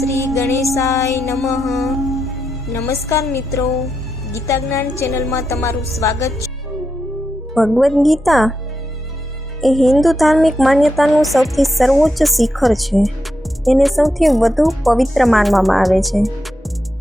શ્રી ગણેશાય નમઃ. નમસ્કાર મિત્રો, ગીતા જ્ઞાન ચેનલમાં તમારું સ્વાગત છે. ભગવદ્ ગીતા એ હિન્દુ ધાર્મિક માન્યતાનું સૌથી સર્વોચ્ચ શિખર છે. તેને સૌથી વધુ પવિત્ર માનવામાં આવે છે.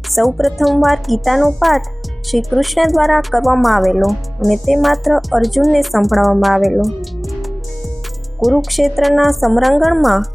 સૌ પ્રથમવાર ગીતાનો પાઠ શ્રી કૃષ્ણ દ્વારા કરવામાં આવેલો અને તે માત્ર અર્જુનને સંભળાવવામાં આવેલો. કુરુક્ષેત્રના સમરાંગણમાં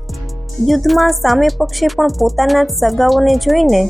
યુદ્ધમાં સામે પક્ષે પણ પોતાના જ સગાઓને જોઈને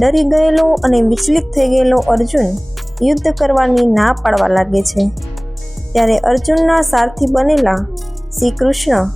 ડરી ગયેલો અને વિચલિત થઈ ગયેલો અર્જુન યુદ્ધ કરવાની ના પાડવા લાગે છે. ત્યારે અર્જુનના સારથી બનેલા શ્રી કૃષ્ણ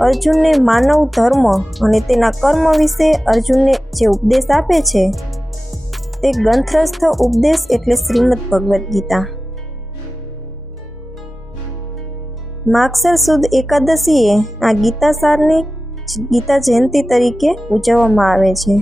અર્જુનને માનવ ધર્મ અને તેના કર્મ વિશે અર્જુનને જે ઉપદેશ આપે છે, તે ગ્રંથસ્થ ઉપદેશ એટલે શ્રીમદ ભગવદ્ ગીતા. માગસર સુદ એકાદશીએ આ ગીતા સારની ગીતા જયંતિ તરીકે ઉજવવામાં આવે છે.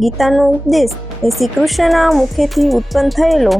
ગીતાનો ઉપદેશ એ શ્રી કૃષ્ણના મુખેથી ઉત્પન્ન થયેલો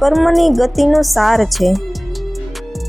કર્મની ગતિનો સાર છે,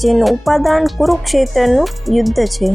જેનું ઉપાદાન કુરુક્ષેત્રનું યુદ્ધ છે.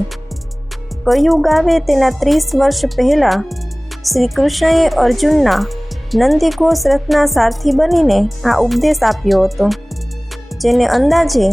કળિયુગ આવે તેના ત્રીસ વર્ષ પહેલાં શ્રી કૃષ્ણએ અર્જુનના નંદીઘોષ રથના સારથી બનીને આ ઉપદેશ આપ્યો હતો, જેને અંદાજે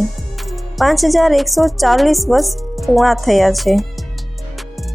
પાંચ હજાર એકસો ચાલીસ વર્ષ પૂર્ણ થયા છે.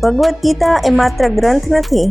ભગવદ્ ગીતા એ માત્ર ગ્રંથ નથી,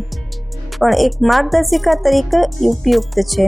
પણ એક માર્ગદર્શિકા તરીકે ઉપયુક્ત છે.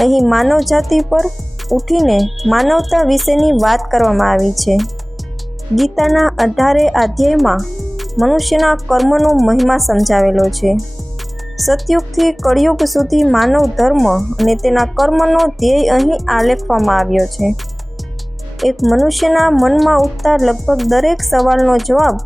અહીં માનવ જાતિ પર ઉઠીને માનવતા વિશેની વાત કરવામાં આવી છે. ગીતાના અઢારે અધ્યાયમાં મનુષ્યના કર્મનો મહિમા સમજાવેલો છે. સતયુગથી કળિયુગ સુધી માનવ ધર્મ અને તેના કર્મનો ધ્યેય અહીં આલેખવામાં આવ્યો છે. એક મનુષ્યના મનમાં ઉઠતા લગભગ દરેક સવાલનો જવાબ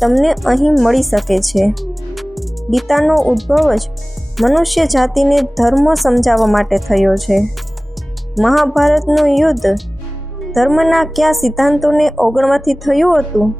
તમને અહીં મળી શકે છે. ગીતાનો ઉદ્ભવ જ મનુષ્ય જાતિને ધર્મ સમજાવવા માટે થયો છે. મહાભારતનું યુદ્ધ ધર્મના કયા સિદ્ધાંતોને ઓગણવાથી થયું હતું?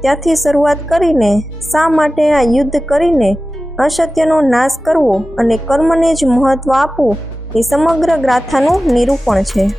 ત્યાંથી શરૂઆત કરીને શા માટે આ યુદ્ધ કરીને અસત્યનો નાશ કરવો અને કર્મને જ મહત્ત્વ આપવું એ સમગ્ર ગ્રાથાનું નિરૂપણ છે.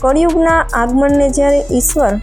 કળિયુગના આગમનને જ્યારે ઈશ્વર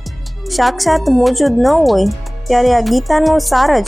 સાક્ષાત મોજૂદ ન હોય ત્યારે આ ગીતાનો સાર જ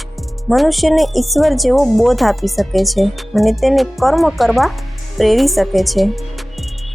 મનુષ્યને ઈશ્વર જેવો બોધ આપી શકે છે અને તેને કર્મ કરવા પ્રેરી શકે છે.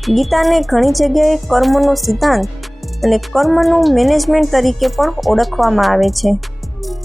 ગીતાને ઘણી જગ્યાએ કર્મનો સિદ્ધાંત અને કર્મનું મેનેજમેન્ટ તરીકે પણ ઓળખવામાં આવે છે.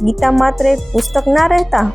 ગીતા માત્ર એક પુસ્તક ના રહેતા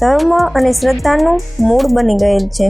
ધર્મ અને શ્રદ્ધાનું મૂળ બની ગયેલ છે,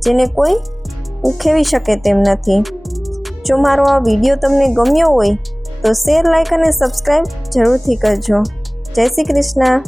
જેને કોઈ ઉખેવી શકે તેમ નથી. જો મારો આ વીડિયો તમને ગમ્યો હોય તો શેર લાઇક અને સબસ્ક્રાઈબ જરૂરથી કરજો. જય શ્રી કૃષ્ણ.